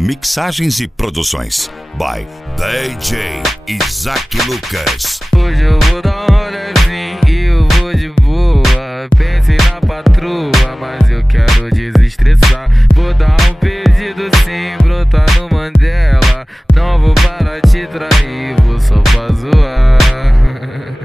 Mixagens e produções by DJ Isaac Lucas. Hoje eu vou dar um rolezinho e eu vou de boa. Pensei na patroa, mas eu quero desestressar. Vou dar um pedido sim, brotar no Mandela. Não vou parar de trair, vou só pra zoar.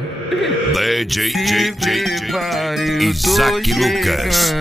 DJ DJ tô Isaac Lucas.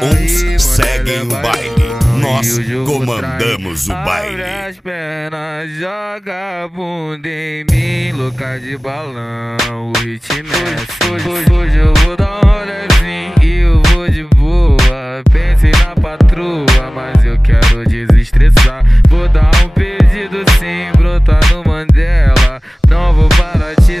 Uns seguem o baile, nós comandamos o baile. Abre as pernas, joga a bunda em mim, louca de balão, o ritmo é hoje, hoje, hoje eu vou dar um rolezinho e eu vou de boa. Pensei na patroa, mas eu quero desestressar. Vou dar um pedido sim, brotar no Mandela. Não vou parar de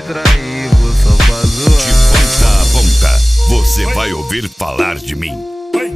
trair, vou só pra De zoar. ponta a ponta, você vai ouvir falar de mim.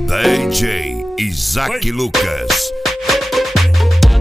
DJ Isaac Lucas.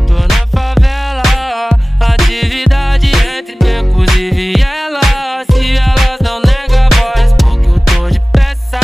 Tô na favela, atividade entre becos e vielas. Se elas não negam voz, porque eu tô de peça.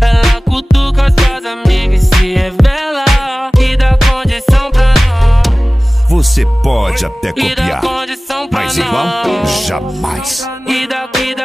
Ela cutuca suas amigas e se revela. E dá condição pra nós. Você pode até copiar, condição pra mas igual jamais. E dá, e dá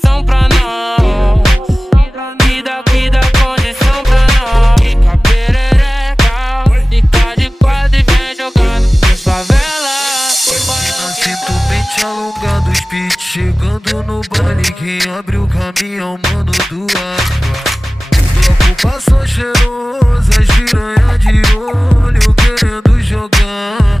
te alongado, speed chegando no baile. Quem abre o caminhão, mano do água. O bloco passou cheiroso, as piranha de olho querendo jogar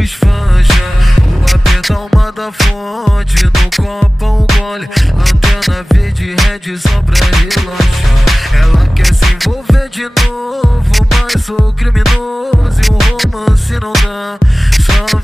os fanja. O aperta uma da fonte, no copo um gole. Antena verde, red só pra relaxar. Ela quer se envolver de novo, mas sou criminoso e um romance não dá. Se tu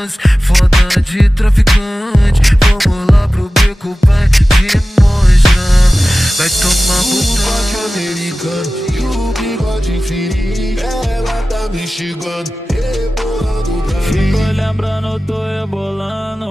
lance, foda de traficante. Vamos lá pro beco, pai, te mostrar. Vai tomar bigode botão. americano e o bigode fininho. Ela tá me xingando, rebolando pra mim. Fico lembrando, tô rebolando.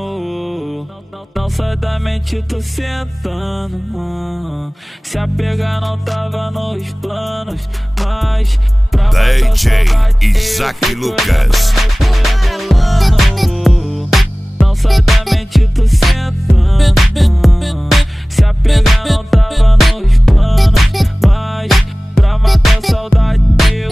Não, não, não sai da mente, tô sentando. Ah, Se a pegar não tava nos planos, mas DJ Isaac Lucas.